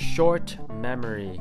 Short memory.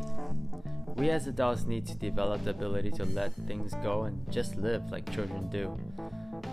We as adults need to develop the ability to let things go and just live like children do.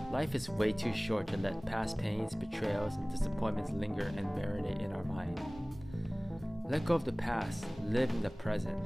Life is way too short to let past pains, betrayals, and disappointments linger and marinate in our mind. Let go of the past, live in the present.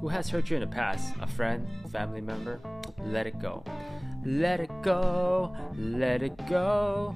Who has hurt you in the past? A friend? Family member? Let it go. Let it go, let it go.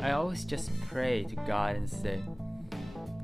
I always just pray to God and say,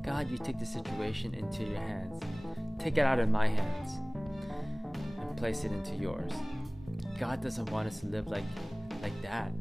God, you take the situation into your hands. Take it out of my hands and place it into yours. God doesn't want us to live like like that.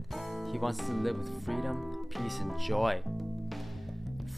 He wants us to live with freedom, peace, and joy.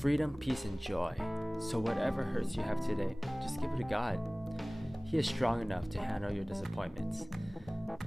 Freedom, peace, and joy. So whatever hurts you have today, just give it to God. He is strong enough to handle your disappointments.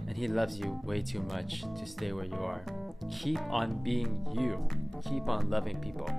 And He loves you way too much to stay where you are. Keep on being you. Keep on loving people.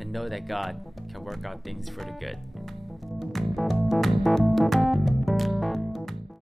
And know that God can work out things for the good.